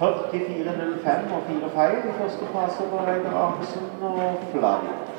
44-05 og 4 feil i første fase på Reidar Arnesen og Flavio.